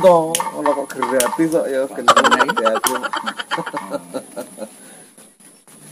to, ono kok gratis kok ya gelem gratis.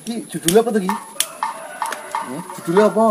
Ki judulnya apa tuh Ki? Hmm? Judulnya apa?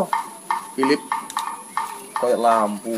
Philip. Kayak lampu.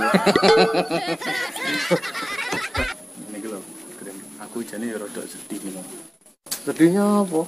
Ini lho, keren. Aku jane ya rada sedih gitu. Sedihnya apa?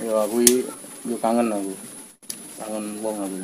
Ya aku yo kangen aku. Kangen wong aku.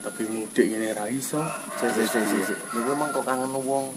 Tapi mudik ngene ra iso. Sik sik sik sik. Niku emang kok kangen wong.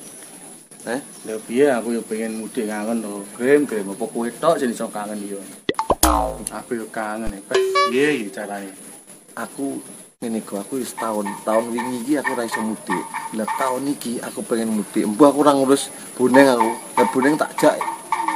Eh, Lha piye aku yo pengen mudik kangen to. Grem grem apa kowe tok sing iso kangen yo. Aku yo kangen e. Piye iki carane? aku ini go aku wis tahun tahun wingi iki aku ora iso mudik. Lah tahun iki aku pengen mudik. Mbah aku ora ngurus boneng aku. Lah boneng tak jak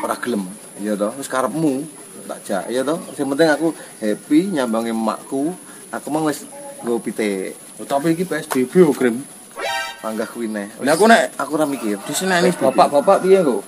ora gelem. Ya toh, wis karepmu tak jak ya toh. Sing penting aku happy nyambangi emakku. Aku mang wis nggo pitik. Tapi iki PSBB yo grem. Panggah kuwi neh. Lah aku nek aku ora mikir. di sini ini bapak-bapak piye kok?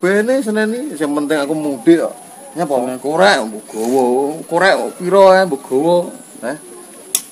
Bene seneni sing penting aku mudik kok. Nyapa? Korek mbok gowo. Korek piro ae mbok gowo. Eh?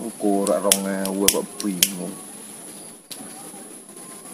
Ukur 2000 kok bingung.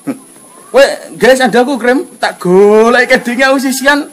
Weh, guys, ada aku krem tak golek kedinge aku sisian.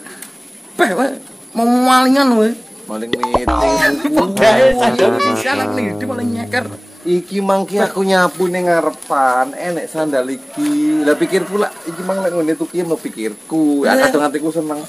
Peh, weh, mau malingan weh. Maling meeting Guys, ada aku sisian aku nih, dia malah nyeker. Iki mangki aku nyapu ning ngarepan, enek sandal iki. Lah pikir pula iki mang lek ngene tuki no pikirku. Ya Eh. kadang hatiku seneng.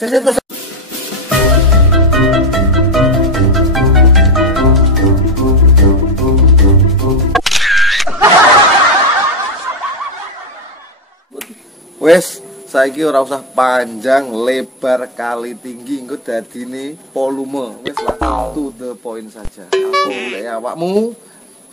Wes, saiki ora usah panjang, lebar kali tinggi, engko dadine volume. Wes langsung to the point saja. Aku golek awakmu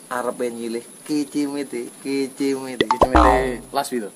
arepe nyilih kicimite kicimite kicimite las pito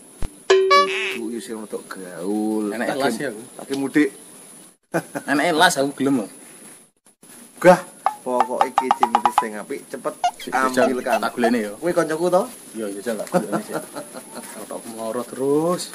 ku yo sing metu gaul. Enake las ya aku. tapi mudik. Enake las aku gelem gah pokoke kicimite sing apik cepet ambilkan tak golene yo kowe kancaku to? Yo yo jan tak golene sik. Tak terus.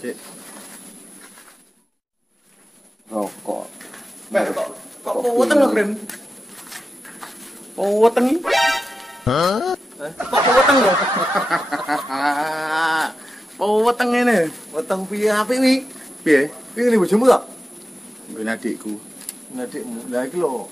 Sik. Rokok. Pak, kok kok wonten lho, Oh, weteng iki. Hah? Kok weteng lho? Oh, weteng ngene. Weteng piye apik wi? Piye? Piye ngene bojomu? Ngene adikku. Nadikmu. Lah iki lho.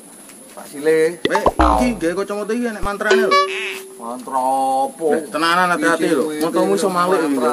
Pak Sile. Weh, iki gawe kacamata iki enek mantrane lho. Mantra? Nek tenanan hati-hati lho. Matamu iso malik iki lho.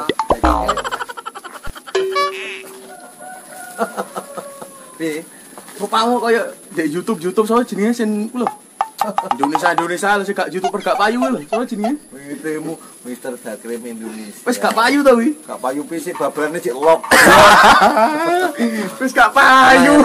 Piye? Rupamu kaya di YouTube YouTube soal jenenge sin ku lho. Indonesia Indonesia sing gak YouTuber gak payu lho. Soal jenenge. Mitemu Mister Dakrim Indonesia. Wis gak payu to wi. Gak payu pisik babarane cek lok. Wis gak payu.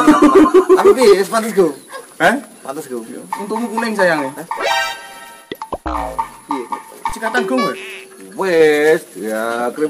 Tapi wis pantes go? Hah? Pantes go. Untungmu kuning sayang Piye? Cikatan weh. Wes, ya krim.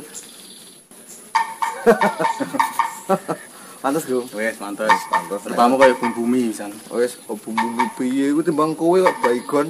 Pantes go. Wes mantes. Pantes. Rupamu kaya bumi bumi pisan. Wes bumbu piye iku timbang kowe kok. Kowe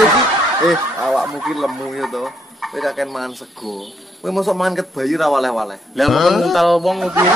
iki eh awakmu ki lemu ya to. Kowe kakek mangan sego. Kowe mosok mangan ket bayi ra waleh-waleh. Lah mau nguntal wong piye?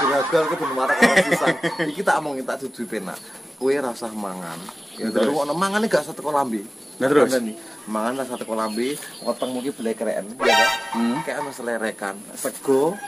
Gagal ke ben marah karo sisan. Iki tak omong tak dudu penak. Kowe ra usah mangan. Ya Terus? terus ono mangane gak satu lambe. Nah, terus? Ngono Mangan lah satu lambe, potong mungkin blekreken ya kan. Hmm. Kayak ono selerekan. Sego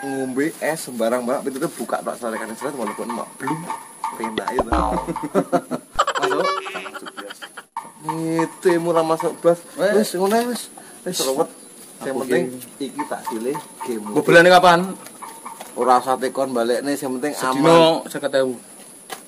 ngombe es sembarang barang itu tuh buka tak selerekan seret walaupun mak belum penak itu. Masuk. Itu murah masuk blas. Wes. Wis ngono ae, wis. Wis ruwet. Yang penting iki tak pilih game. Bobelane kapan? Ora usah tekon balik nih, yang penting aman. Sedino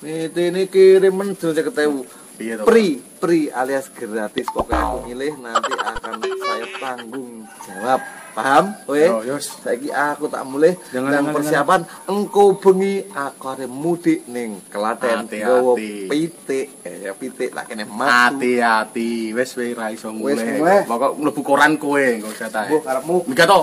50.000. Itu ini kiriman sudah saya ketemu. Iya. Free, free alias gratis. Pokoknya aku milih nanti akan saya tanggung jawab. Paham? Yos. Saiki aku tak dan jangan, persiapan engkau bengi aku arep mudik ning Klaten gawa pitik ya pitik lak kene matu. Hati-hati, wes wis ra iso mulai. Pokok mlebu koran kowe engko jatah. Bu karepmu Mika to.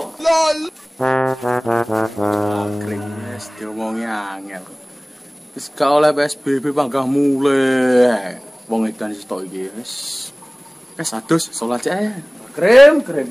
Lol. Kring wis diomongi angel. Wis gak oleh PSBB panggah mulai. Wong edan wis tok iki wis. Wis adus salat ae. Krem, krem.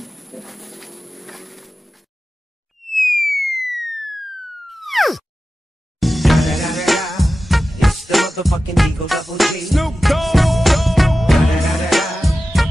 Eagle Double G. Snoop Dogg.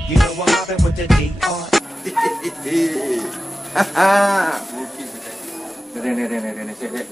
You know I'm with the D.R. Rene rene rene sik sik.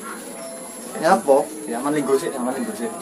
Nyapa? Ya aman linggo sik, aman linggo sik.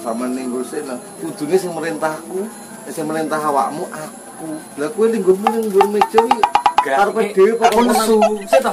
Sama ninggo sih lah. Kudune sing merintahku, sing merintah awakmu aku. Lah kowe linggomu ning nggon meja iki karepe dhewe kok nesu. Sik to.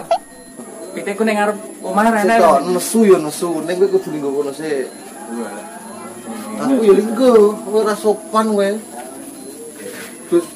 Piteku ning ngarep omah rene. Sik to, nesu ya nesu. Ning kowe kudu linggo kono sik. Walah. Aku ya linggo, ora sopan kowe. Terus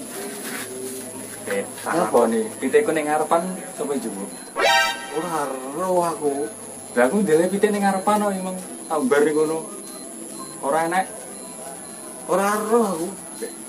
apa nih? Piteku ning ngarepan sapa jebuk? ora roh aku. Lah aku ndele pitik ning ngarepan kok emang ambar ning kono. Ora enak. Ora roh aku.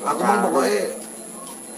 Aku mah pokoke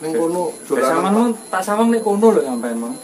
ning kono Lah sampean mau tak sawang ning kono lho sampean mau.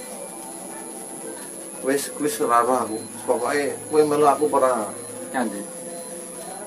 wis wis ora roh aku. Pokoke kowe melu aku ora. Nyandi.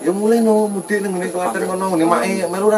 Ya mulai no mudik ning ngene Klaten kono ngene mae melu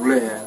mulai ya.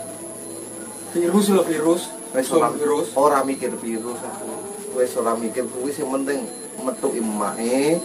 Virus lho virus. Wis ora virus. ora mikir virus aku. Wis ora mikir kuwi sing penting metu imake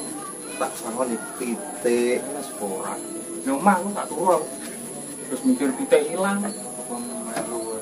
tak sangoni pitik. Wis ora. Nang omah aku tak turu aku. Terus mikir pitik ilang. Apa melu.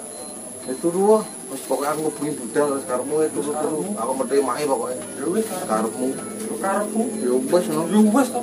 Itu ruah. Wis pokoke aku ngubungi budal wis karepmu itu turu. Aku metu imake pokoke. Ya wis Karepmu. karepmu. Ya wis no. Ya wis to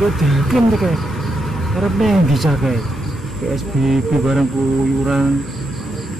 Kok dakem to kae? Arep nang bisa kae. PSBB bareng kuyuran.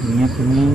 Bengi bengi.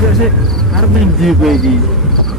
Sik sik. Arep nang ndi kowe iki?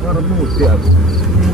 Arep mudik aku.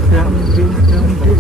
Mudah mudah.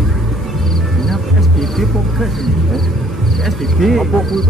Ini PSBB progres ini. eh? PSBB. Apa kuwi?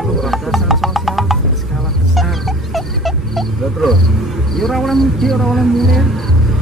Pembatasan sosial berskala besar. Lah terus Ya ora oleh mudik, ora oleh mulih.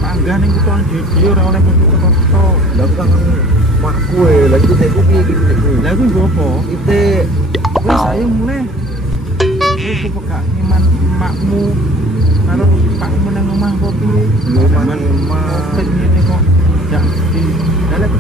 Tangga ning kuthoan dhewe ora oleh metu lah kan makku e, lagi piye iki? Lah kuwi apa? Wis ayo mulih. Wis pegak iman makmu karo pakmu nang omah kok piye? Lho, Zaman man, man. Covid ngene kok jak di. Lah lek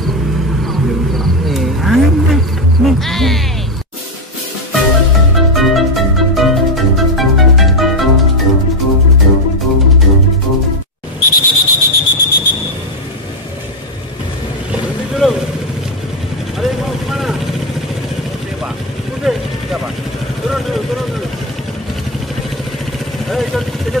ya nih. Nih,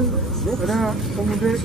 nih. Ada pemudik.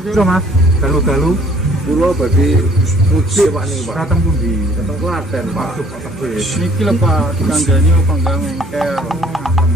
Itu mas, dalu-dalu. Kula badhe mudik Pak ning Pak. Datang pundi? Datang Klaten Pak. Niki Pak, dikanggani apa enggak.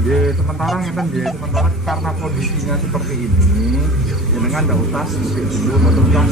Nggih, sementara ngeten nggih, sementara karena kondisinya seperti ini, jenengan ndak mudik dulu, usah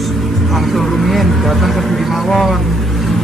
langsung rumiyin datang ke Mawon.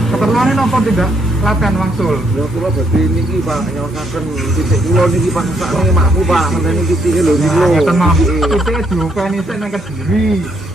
Keperluan apa tidak latihan wangsul? Ya kula badhe niki Pak nyokaken titik kula niki Pak sakniki makku Pak ngenteni titike lho niki Nah, lho. ngeten Mas, Titike. kita diukani sik nang Kediri,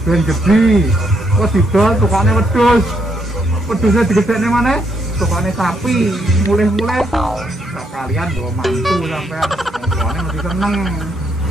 ben gede. Kok didol tukane wedhus. Wedhusnya digedekne maneh, tukane sapi, mulih-mulih. Sak kalian nggo mantu sampean. Tukane mesti seneng.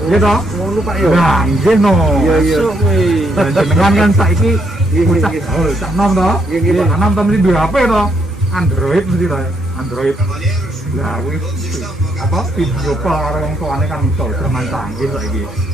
Iya toh? Ngono Pak ya. Nah, nggih no. Iya iya. Jenengan kan saiki bocah oh, nom toh? Nggih, nggih. Cak nom toh mesti duwe HP toh. Android mesti toh. Android. Lah kuwi apa video karo wong tuane kan iso zaman canggih saiki.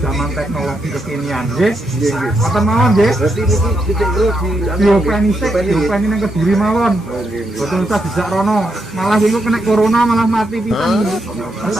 Zaman teknologi kekinian nggih mboten mawon nggih Berarti ini titik lu di diopeni sik diopeni nang kediri mawon boten usah dijak rono malah iku kena corona malah mati pisan terus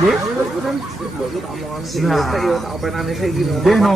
nggih Nah, nggih no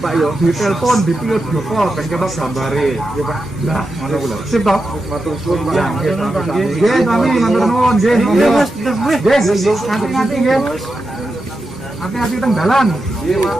Pak yo. di telepon di video video call ben ketok gambare ya Pak lah ngono kula sip toh Matur suwun Pak. Ya, nggih, nggih, nggih, sami matur nuwun, nggih. Iya, Mas, Nggih, hati-hati nggih. Hati-hati teng dalan. Iya, Pak.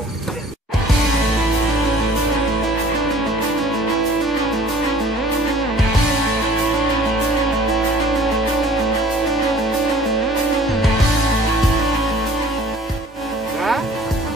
Ya,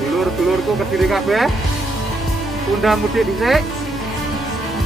dulur-dulurku kediri kabeh. Undang mudik dhisik.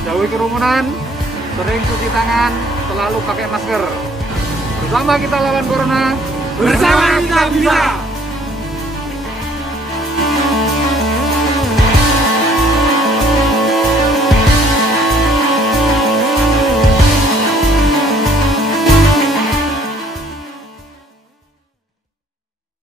Jauhi kerumunan, sering cuci tangan, selalu pakai masker. Bersama kita lawan corona. Bersama kita bisa.